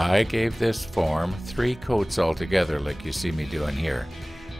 I gave this form three coats altogether like you see me doing here.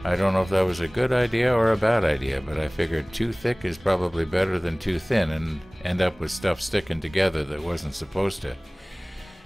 I don't know if that was a good idea or a bad idea, but I figured too thick is probably better than too thin and end up with stuff sticking together that wasn't supposed to.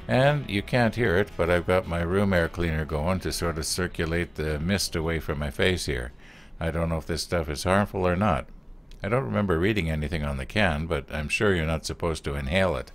And you can't hear it, but I've got my room air cleaner going to sort of circulate the mist away from my face here. I don't know if this stuff is harmful or not. I don't remember reading anything on the can, but I'm sure you're not supposed to inhale it.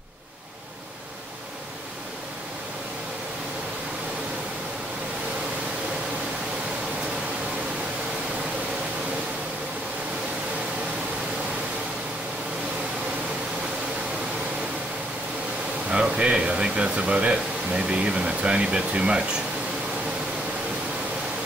Okay, I think that's about it. Maybe even a tiny bit too much.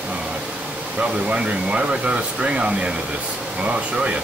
Oh, probably wondering why have I got a string on the end of this? Well, I'll show you.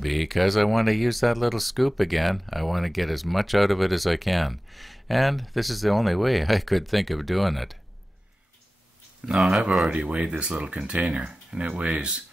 Because I want to use that little scoop again. I want to get as much out of it as I can. And this is the only way I could think of doing it. Now, I've already weighed this little container, and it weighs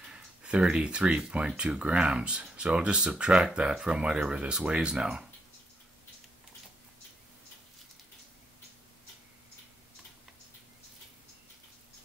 33.2 grams. So I'll just subtract that from whatever this weighs now.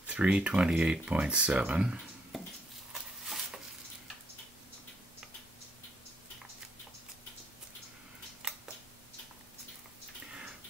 Three twenty-eight point seven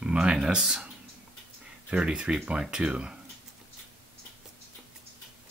minus thirty-three point two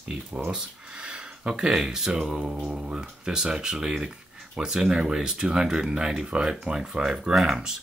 equals Okay, so this actually, what's in there weighs 295.5 grams.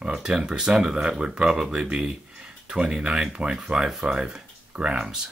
Well, 10% of that would probably be 29.55 grams.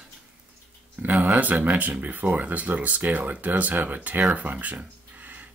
Now, as I mentioned before, this little scale, it does have a tare function.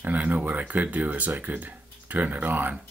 And I know what I could do is I could turn it on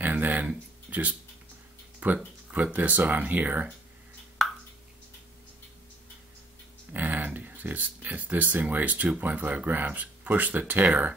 and then just put, put this on here and it's, it's, this thing weighs 2.5 grams. Push the tare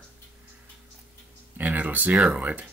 and it'll zero it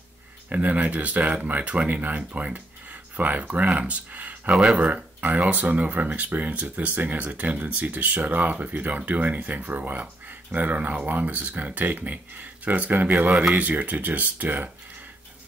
and then I just add my 29.5 grams. However, I also know from experience that this thing has a tendency to shut off if you don't do anything for a while. And I don't know how long this is going to take me. So it's going to be a lot easier to just, uh,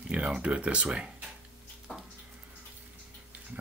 you know, do it this way.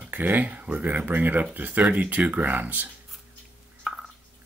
Okay, we're going to bring it up to 32 grams.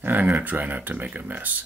And I'm going to try not to make a mess.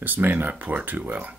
This may not pour too well.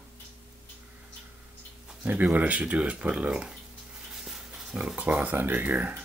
Maybe what I should do is put a little little cloth under here.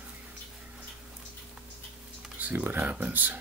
See what happens.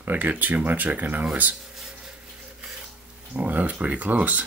If I get too much, I can always... Oh, that was pretty close.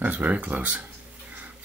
That's very close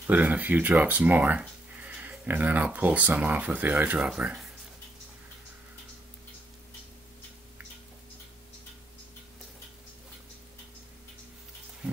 put in a few drops more and then I'll pull some off with the eyedropper.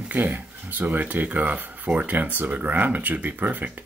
Okay, so if I take off four tenths of a gram, it should be perfect.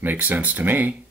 Makes sense to me.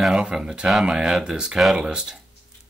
Now, from the time I add this catalyst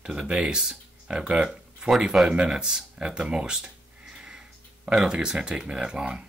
to the base, I've got 45 minutes at the most. I don't think it's going to take me that long.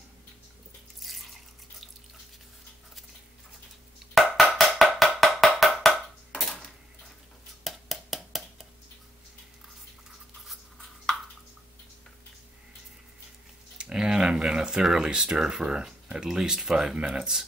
And I'm going to thoroughly stir for at least five minutes.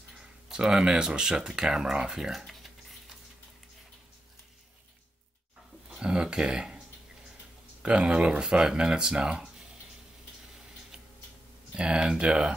So I may as well shut the camera off here. Okay, got a little over five minutes now. And uh,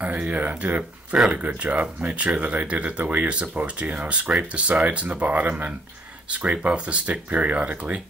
I uh, did a fairly good job. Made sure that I did it the way you're supposed to, you know, scrape the sides and the bottom and scrape off the stick periodically.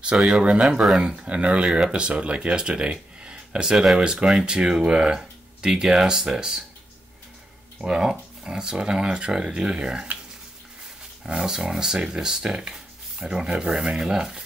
So you'll remember in an earlier episode, like yesterday, I said I was going to uh, degas this. Well, that's what I want to try to do here. I also want to save this stick. I don't have very many left.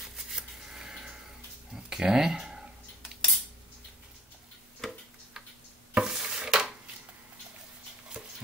Okay.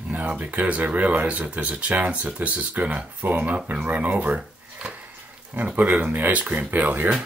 Now because I realize that there's a chance that this is going to foam up and run over, I'm going to put it in the ice cream pail here.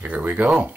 Here we go.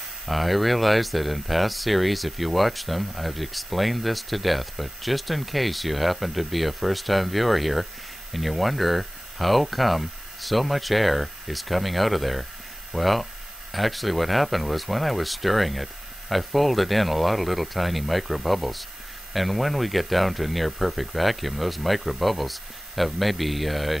I realize that in past series, if you watch them, I've explained this to death, but just in case you happen to be a first-time viewer here, and you wonder how come so much air is coming out of there, well, actually what happened was when I was stirring it, I folded in a lot of little tiny micro bubbles, and when we get down to near perfect vacuum, those micro bubbles have maybe uh,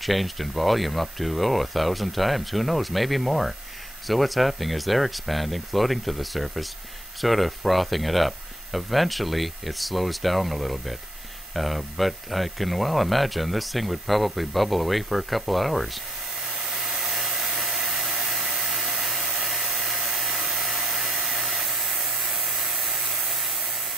changed in volume up to, oh, a thousand times, who knows, maybe more. So what's happening is they're expanding, floating to the surface, sort of frothing it up. Eventually, it slows down a little bit. Uh, but I can well imagine this thing would probably bubble away for a couple hours.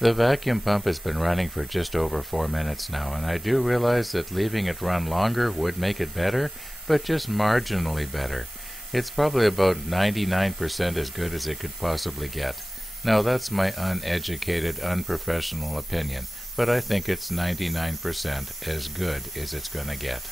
The vacuum pump has been running for just over four minutes now, and I do realize that leaving it run longer would make it better, but just marginally better. It's probably about 99% as good as it could possibly get. Now that's my uneducated, unprofessional opinion, but I think it's 99% as good as it's going to get.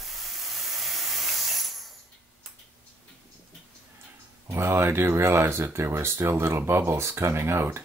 Well, I do realize that there were still little bubbles coming out,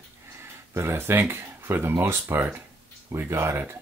but I think for the most part we got it.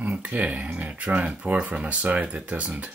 Okay, I'm going to try and pour from a side that doesn't,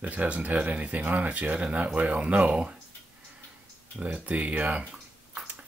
that hasn't had anything on it yet, and that way I'll know that the, uh,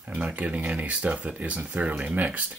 I'm not getting any stuff that isn't thoroughly mixed.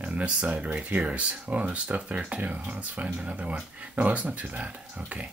And this side right here is, oh, there's stuff there too. Let's find another one. No, that's not too bad. Okay.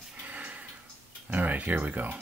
All right, here we go.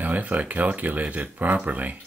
Now if I calculate it properly,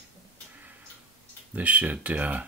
this should uh,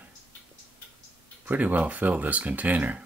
pretty well fill this container.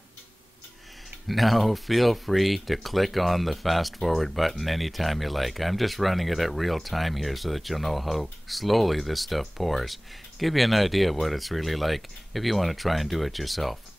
Now feel free to click on the fast forward button anytime you like. I'm just running it at real time here so that you'll know how slowly this stuff pours. Give you an idea of what it's really like if you want to try and do it yourself.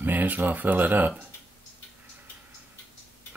may as well fill it up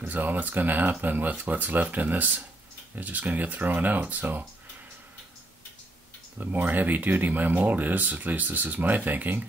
because all that's going to happen with what's left in this is just going to get thrown out. So the more heavy duty my mold is, at least this is my thinking,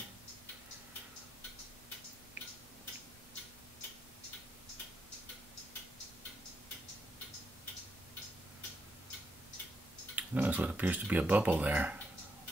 Notice what appears to be a bubble there.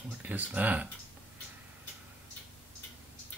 What is that?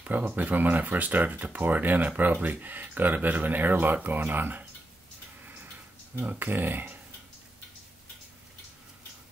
Probably from when I first started to pour it in, I probably got a bit of an airlock going on. Okay.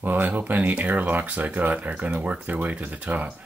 Well, I hope any airlocks I got are going to work their way to the top.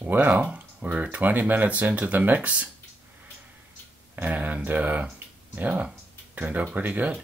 Well, we're 20 minutes into the mix, and uh, yeah, turned out pretty good.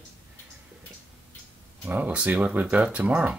Well, we'll see what we've got tomorrow.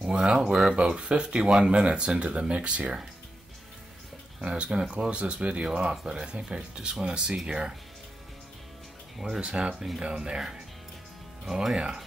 Well, we're about 51 minutes into the mix here. And I was going to close this video off, but I think I just want to see here what is happening down there. Oh yeah.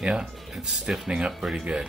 Yeah, it's stiffening up pretty good.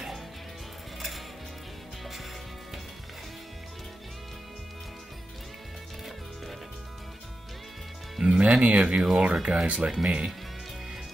Many of you older guys like me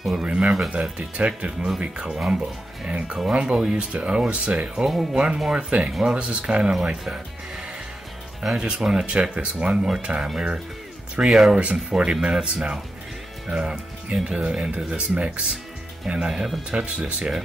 will remember that detective movie Columbo. And Columbo used to always say, Oh, one more thing. Well, this is kind of like that. I just want to check this one more time. We're three hours and 40 minutes now uh, into, into this mix, and I haven't touched this yet.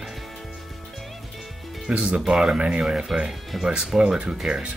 This is the bottom anyway. If I, if I spoil it, who cares?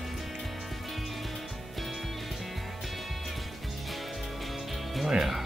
Oh yeah.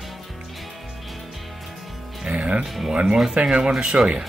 And one more thing I want to show you.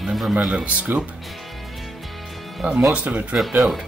Remember my little scoop? Well, most of it dripped out.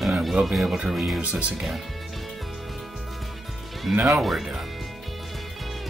And I will be able to reuse this again. Now we're done.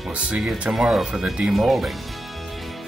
We'll see you tomorrow for the demolding.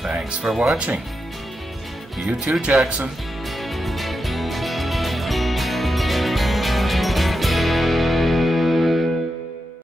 Thanks for watching. You too, Jackson.